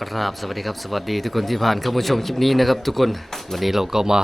กราบสวัสดีครับสวัสดีทุกคนที่ผ่านเข้ามาชมคลิปนี้นะครับ ทุกคนวันนี้เราก็มา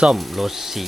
ซ่อมรถสี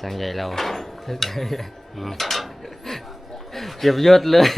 ช่างใหญ่เราเก็บยศเลย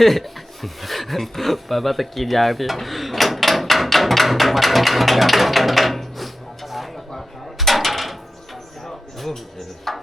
ไปมาตะกีนยางที่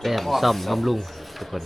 แต้มซ่อมบำรุงทุกคน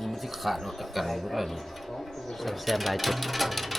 มัน ที่ขาดออกจากกันหมดเลยนี่แซมหลายจุด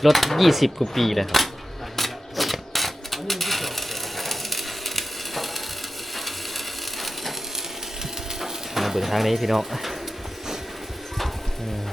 รถ20กว่าปีเลยครับมาเบิ่งทางนี้พี่น้องอืม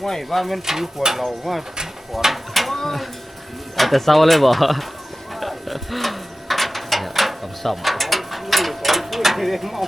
ไม่ว่ามันถือขวดเราว่าขวดเอาแต่เศร้าเลยบ่เนี่ยต้องซ่อม เมา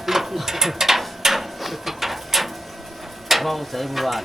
มองใส่เมื่อวาน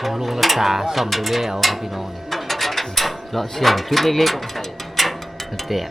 ผมลุงรักษาซ่อมดูแลเอาครับพี่น้องนี่เลาะเสียงจุดเล็กๆมันแตก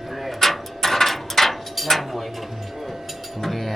นั่งมวยมดูแล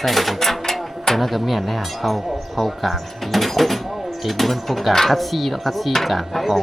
ใส่ไปตัวนั้นก็เมียนเลยอะเข้าเข้ากลางมีโคกไอ้บุมันโคกกลางคัดซี่เนาะคัดซี่กลางของ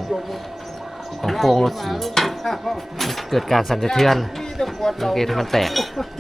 ของโค้งรถสีเกิดการสั่นสะเทือนสังเกตให้มันแตก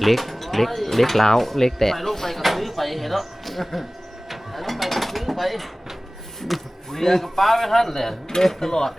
เล็กเล็กเล็กล้าวเล็กแตกไปลงไปกับซื้อไปเห็นแล้วไปลงไปกับซื้อไปเรือกับป้าไปท่านเลยตลอด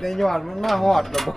ในยอดมันมาหอดระบบ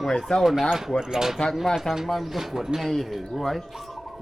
ห่วยเศร้าหนาขวดเราทางมาทางมามันก็ขวดไงเฮ้ยไว้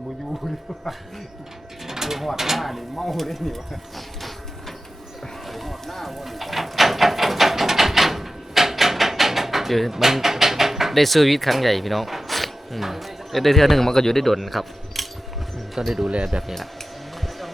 บูยูบูหอดหน้านี่เมาได้นี่วะหอดหน้าวน คือมันได้ซื้อวิทย์ครั้งใหญ่พี่น้องอืมได้เทื่อหนึ่งมันก็อยู่ได้ดนครับก็ได้ดูแลแบบนี้แหละ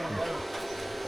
อืม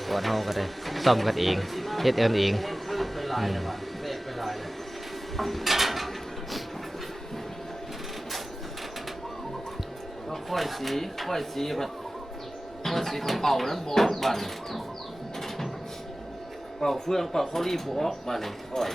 ก่อนเฮาก็ได้ซ่อมกันเองเฮ็ดเองเองก็ค่อยสีค่อยสีแบบค่อยสีของเป่านั้นบอกบันเป่าเฟืองเป่าเขารีบบอกบันเลยค่อย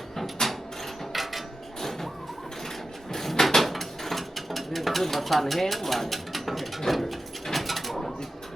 นี่ ขึ้นมาสั่นแห้งบัน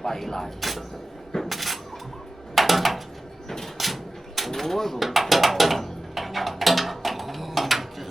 ไปหลายโอ้ยผม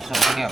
สองแก้ว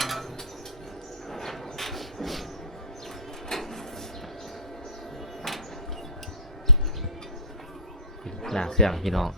หน้าเครื่องพี่น้อง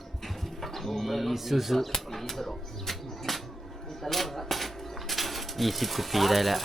อีซูซูยี่สิบกว่าปีได้แล้ว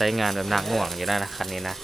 ใช้งานแบบหนักหน่วงอยู่ได้วนะคันนี้นะ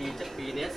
ดีๆจะปีนี้อ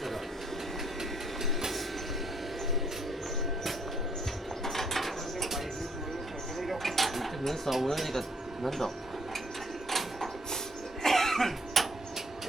จะเหลือสองเนื้อนี่ก็นั่นดอก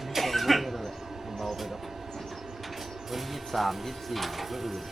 นี่สองเนื้อเลยเบาไปดอกวันยี่สิบสามยี่สี่ก็อื่น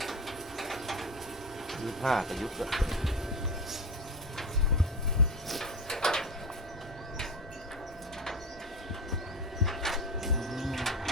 ยี่ห้าก็ยุบละ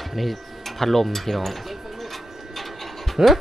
อันนี้พัดลมพี่น้องเฮ้ย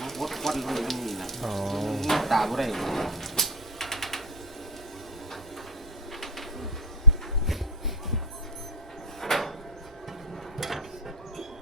มันวดควันเลยนี่นะ อ๋อ ตาบ่ได้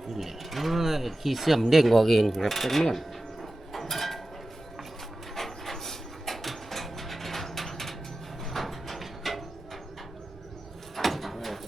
นี่แหละเอ้ย ขี้เสื่อมเด้งออกเองครับเป็นเมื่อน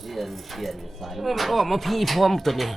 เปลี่ยนเปลี่ยนสายมันออกมาพี่พร้อมตัวนี้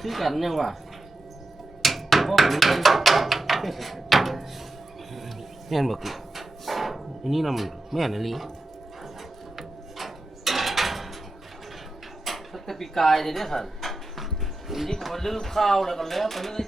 คือกันยังวะพ่อมนแม่นบอกอีอันนี้นำแม่นอะไรตั้งแต่ปีกายเลยเนี่ยท่าน ทีนี้ก็มาลืมข้าวแล้วก็แล้วไปเลย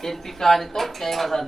เห็นปีกายในโต๊ะใจมาท่าน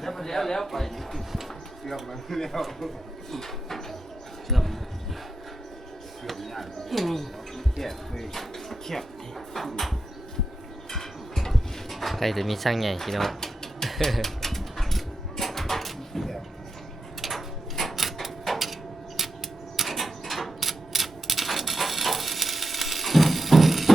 แล้วไปแล้วแล้วไปเชื่อมมันแล้วเชื่อมเชื่อมยากแคบเลยแคบใกล้จะมีช่างใหญ่พี่น้อง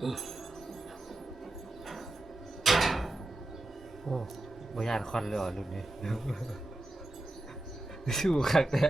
โอ้บ่ยานคอนเลยเหรอรุ่นนี้สู้คักแท้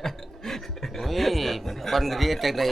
โอ้ยมันควันกระเดียจากใด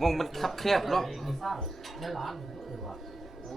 มองมันคับแคบเนาะ โอ้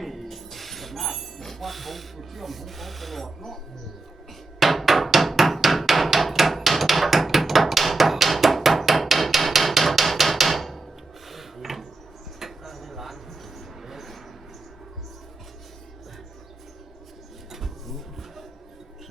ยขนาดวัดผม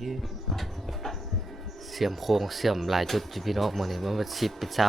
เชื่อมผมเขาตลอดเนาะเสียมโครงเสียมหลายจุดอยู่พี่น้องมองนี่มันว่าสิบเป็นเช้า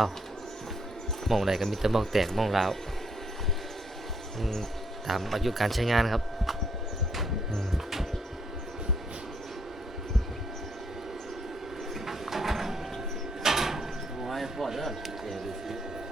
มองใดก็มีแต่มองแตกมองร้าวตามอายุการใช้งานครับ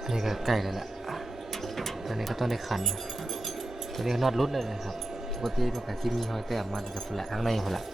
อันนี้ก็ใกล้แล้วแหละอันนี้ก็ต้องได้คันตัวนี้ก็นอตรุดเลยนะครับปกติมันก็ที่มีหอยแต้มมันจะพุ่นแหละข้างในพุ่นแหละ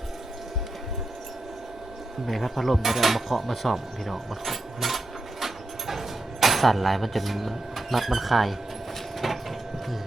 เบรกพัดพัดลมก็ได้เอามาเคาะมาซ่อมพี่น้องมันสั่นหลายมันจนมันน็อตมันคายม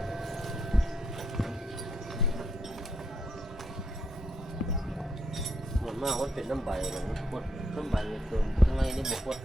ส่วนมากมันเป็นน้ำใบนะมันพดน้ำใบเนี่ยเติมข้างในนี่บกพด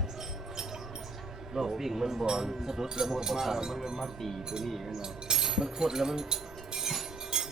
โลกวิ่งมันบอลสะดุดแล้วมันดก็มาสั่นมันมาตีตัวนี้กันเนาะมันพดแล้วมัน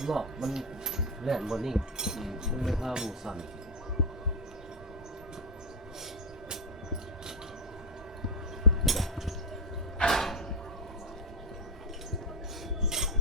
บอกมันแหล่นบนนิ่งมันไม่พาหมูสั่น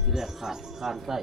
ที่แรก ขาดคานใต้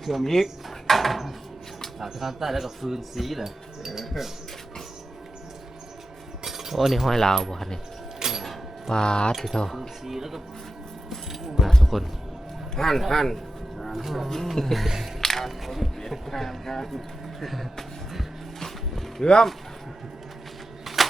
เชื่อมอีกขาดคานใต้แล้วก็ฟืนสีเลยเออโอ้นี่ห้อยลาวบ่คันนี่ปาดที่เท่าฟืนสีแล้วก็นะทุกคนหั่นหั่นงานงานคนเปลี่ยนงานงานเชื่อม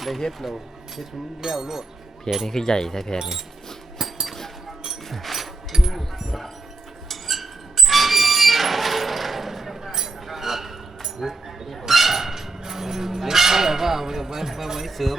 ได้เฮ็ดเราเฮ็ดมันแล้วโลดแพรนี่คือใหญ่ใช่แพรนี่ เล็กแค่ว่าเอาไว้ไว้ไว้เสริม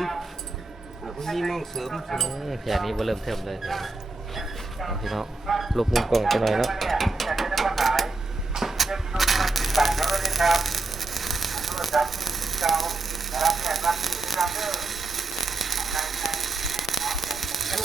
แล้วก็มีหมองเสริมอืมแพรนี้บ่เริ่มเทิมเลยเอาพี่น้องลบมุมกล้องไปหน่อยเนาะ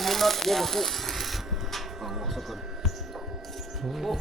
มีน็อตเยอะคู่เอาออกสักคน น็อ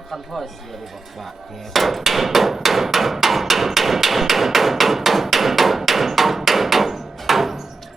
ตคันท่อเสียดีกว่าบาทแก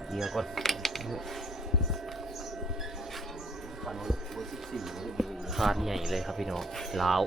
เดี๋ยวก่อนคานใหญ่เลยครับพี่น้องล้าว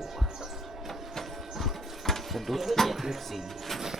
สะดุดเกียดลูกสี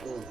เออ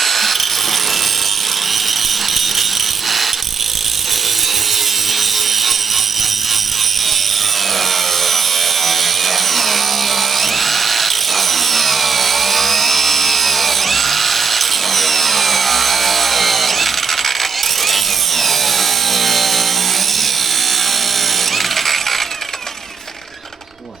ห่วย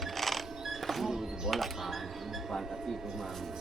ดูอยู่บนราคาฟานตะกี้ประมาณนี้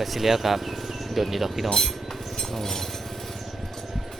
ไปสิแล้วครับเดี๋ยวนี้ดอกพี่น้อง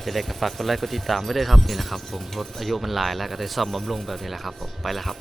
จะได้กับฝากกดไลค์กดติดตามไว้ด้วยครับนี่แหละครับ ผมรถอายุมันหลายแล้วก็ได้ซ่อมบำรุงแบบนี้แหละครับผมไปแล้วครับ